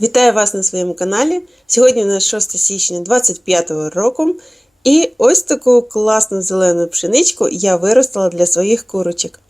Вітаю вас на своєму каналі. Сьогодні у нас 6 січня 2025 року. І ось таку класну зелену пшеничку я виростила для своїх курочок.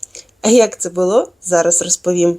А як це було, зараз розповім.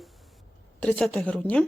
30 грудня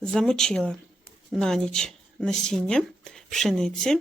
замочила на ніч насіння пшениці,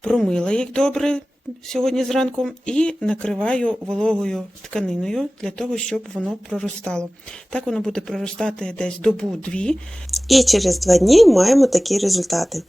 промила їх добре сьогодні зранку і накриваю вологою тканиною для того, щоб воно проростало. Так воно буде проростати десь добу-дві. І через два дні маємо такі результати.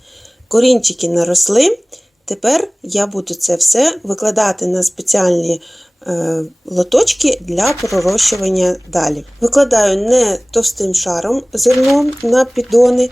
Корінчики наросли. Тепер я буду це все викладати на спеціальні е, лоточки для пророщування далі. Викладаю не товстим шаром зерно на піддони.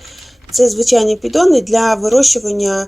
Це звичайні піддони для вирощування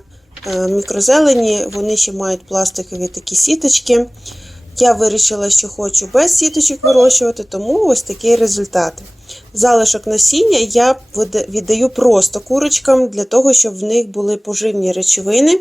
мікрозелені. Вони ще мають пластикові такі сіточки. Я вирішила, що хочу без сіточок вирощувати, тому ось такий результат. Залишок насіння я віддаю просто курочкам для того, щоб в них були поживні речовини,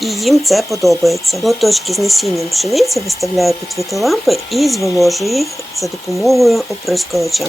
і їм це подобається. Лоточки з насінням пшениці виставляю під світолампи і зволожую їх за допомогою оприскувача.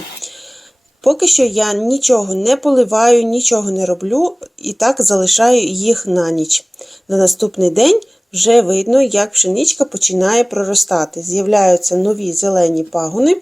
Поки що я нічого не поливаю, нічого не роблю і так залишаю їх на ніч. На наступний день вже видно, як пшеничка починає проростати. З'являються нові зелені пагони.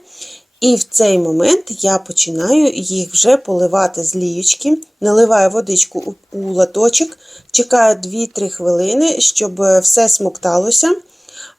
І в цей момент я починаю їх вже поливати з ліючки, наливаю водичку у латочок, чекаю 2-3 хвилини, щоб все смокталося,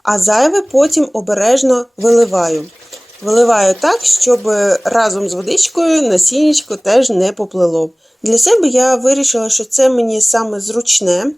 а зайве потім обережно виливаю. Виливаю так, щоб разом з водичкою насіннячко теж не поплило. Для себе я вирішила, що це мені саме зручне.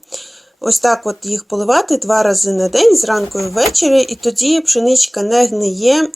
Ось так от їх поливати два рази на день, зранку і ввечері, і тоді пшеничка не гниє,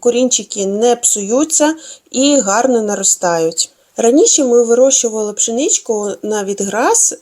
корінчики не псуються і гарно наростають. Раніше ми вирощували пшеничку на відграс,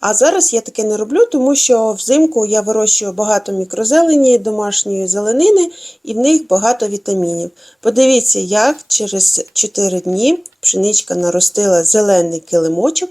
а зараз я таке не роблю, тому що взимку я вирощую багато мікрозелені, домашньої зеленини, і в них багато вітамінів. Подивіться, як через 4 дні пшеничка наростила зелений килимочок,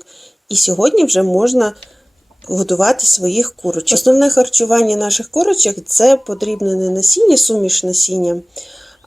і сьогодні вже можна годувати своїх курочок. Основне харчування наших курочок це подрібнене насіння, суміш насіння.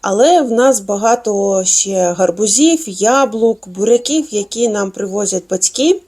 Але в нас багато ще гарбузів, яблук, буряків, які нам привозять батьки.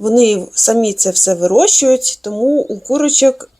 Вони самі це все вирощують, тому у курочок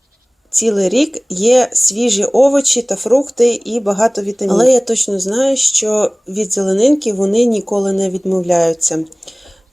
цілий рік є свіжі овочі та фрукти і багато вітамінів. Але я точно знаю, що від зеленинки вони ніколи не відмовляються.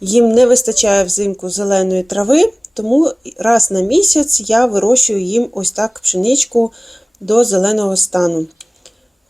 Їм не вистачає взимку зеленої трави, тому раз на місяць я вирощую їм ось так пшеничку до зеленого стану.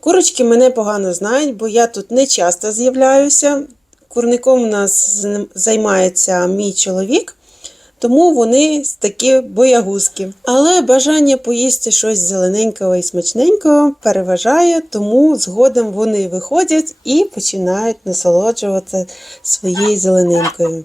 Курочки мене погано знають, бо я тут не часто з'являюся. Курником у нас займається мій чоловік, тому вони такі боягузки. Але бажання поїсти щось зелененького і смачненького переважає, тому згодом вони виходять і починають насолоджуватися своєю зеленинкою.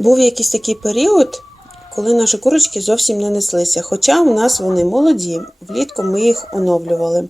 Був якийсь такий період, коли наші курочки зовсім не неслися. Хоча у нас вони молоді, влітку ми їх оновлювали.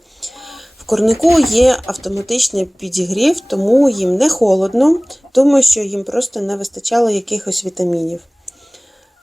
В курнику є автоматичний підігрів, тому їм не холодно, тому що їм просто не вистачало якихось вітамінів.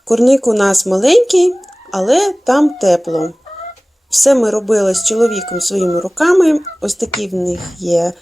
Курник у нас маленький, але там тепло. Все ми робили з чоловіком своїми руками. Ось такі в них є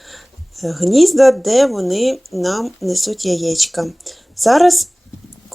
гнізда, де вони нам несуть яєчка. Зараз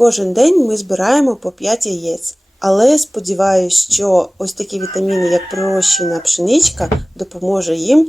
Кожен день ми збираємо по 5 яєць. Але сподіваюся, що ось такі вітаміни, як пророщена пшеничка, допоможе їм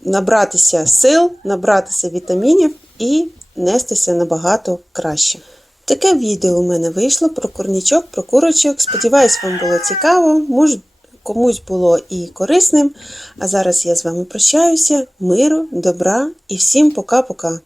набратися сил, набратися вітамінів і нестися набагато краще. Таке відео у мене вийшло про курнічок, про курочок. Сподіваюсь, вам було цікаво, може комусь було і корисним. А зараз я з вами прощаюся. Миру, добра і всім пока-пока!